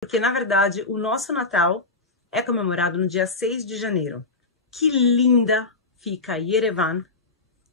Porque, na verdade, o nosso Natal é comemorado no dia 6 de janeiro. Que linda fica Yerevan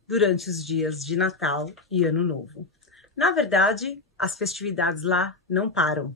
durante os dias de Natal e Ano Novo. Na verdade, as festividades lá não param,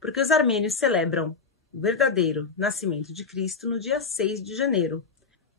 porque os armênios celebram o verdadeiro nascimento de Cristo no dia 6 de janeiro.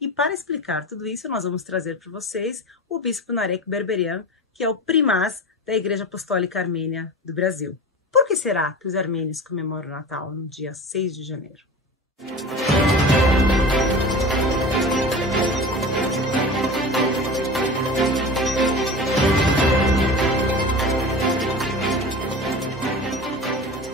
E para explicar tudo isso, nós vamos trazer para vocês o bispo Narek Berberian, que é o primaz da Igreja Apostólica Armênia do Brasil. Por que será que os armênios comemoram o Natal no dia 6 de janeiro?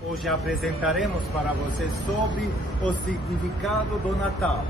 Hoje apresentaremos para vocês sobre o significado do Natal.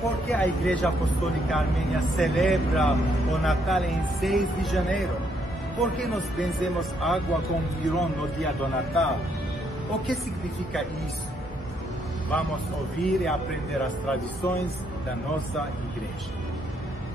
Por que a Igreja Apostólica Armênia celebra o Natal em 6 de janeiro? Por que nós benzemos água com pirão no dia do Natal? O que significa isso? Vamos ouvir e aprender as tradições da nossa igreja.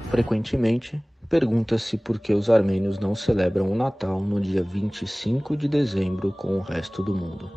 Frequentemente, pergunta-se por que os armênios não celebram o Natal no dia 25 de dezembro com o resto do mundo.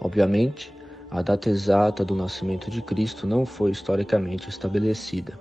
Obviamente, a data exata do nascimento de Cristo não foi historicamente estabelecida,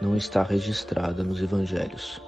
não está registrada nos evangelhos.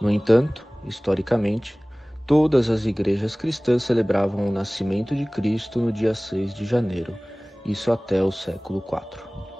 No entanto, historicamente, todas as igrejas cristãs celebravam o nascimento de Cristo no dia 6 de janeiro, isso até o século IV.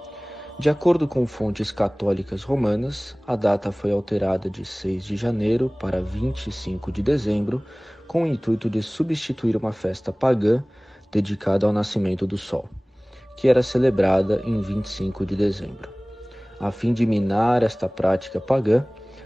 De acordo com fontes católicas romanas, a data foi alterada de 6 de janeiro para 25 de dezembro, com o intuito de substituir uma festa pagã dedicada ao nascimento do Sol, que era celebrada em 25 de dezembro. A fim de minar esta prática pagã,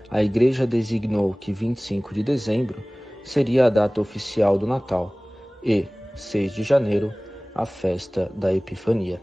a Igreja designou que 25 de dezembro seria a data oficial do Natal e 6 de janeiro a festa da Epifania.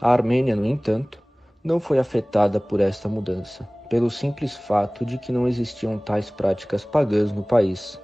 A Armênia, no entanto, não foi afetada por esta mudança, pelo simples fato de que não existiam tais práticas pagãs no país.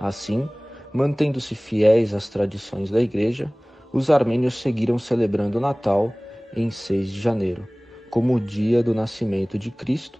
Assim, Mantendo-se fiéis às tradições da Igreja, os armênios seguiram celebrando o Natal em 6 de janeiro, como o dia do nascimento de Cristo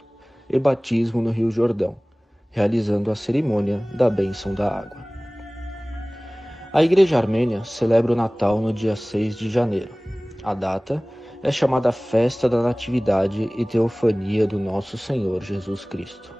e batismo no Rio Jordão, realizando a cerimônia da bênção da água. A Igreja Armênia celebra o Natal no dia 6 de janeiro. A data é chamada Festa da Natividade e Teofania do Nosso Senhor Jesus Cristo.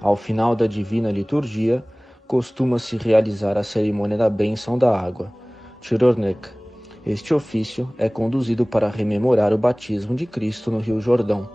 Ao final da divina liturgia, costuma-se realizar a cerimônia da bênção da água, Tirornek. Este ofício é conduzido para rememorar o batismo de Cristo no Rio Jordão,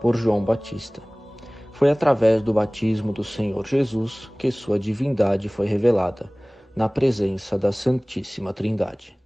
por João Batista. Foi através do batismo do Senhor Jesus que sua divindade foi revelada, na presença da Santíssima Trindade.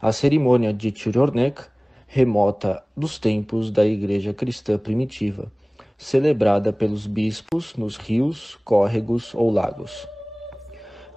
A cerimônia de Tirornek remota dos tempos da Igreja cristã primitiva, celebrada pelos bispos nos rios, córregos ou lagos.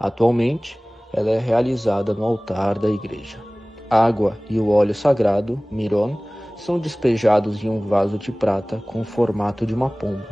Atualmente, ela é realizada no altar da igreja. A água e o óleo sagrado, miron, são despejados em um vaso de prata com o formato de uma pomba.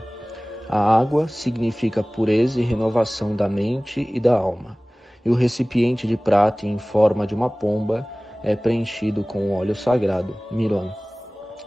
A água significa pureza e renovação da mente e da alma, e o recipiente de prata em forma de uma pomba é preenchido com o óleo sagrado, miron,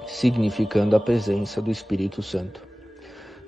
significando a presença do Espírito Santo.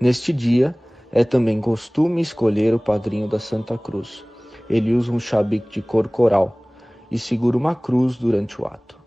Neste dia, é também costume escolher o padrinho da Santa Cruz, ele usa um chabique de cor coral e segura uma cruz durante o ato.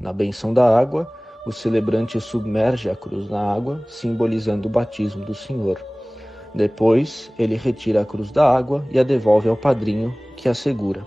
Na benção da água, o celebrante submerge a cruz na água, simbolizando o batismo do Senhor. Depois, ele retira a cruz da água e a devolve ao padrinho, que a segura.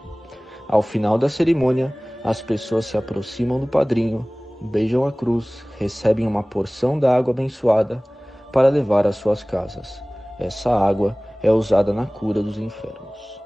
Ao final da cerimônia, as pessoas se aproximam do padrinho, beijam a cruz, recebem uma porção da água abençoada para levar às suas casas. Essa água é usada na cura dos enfermos.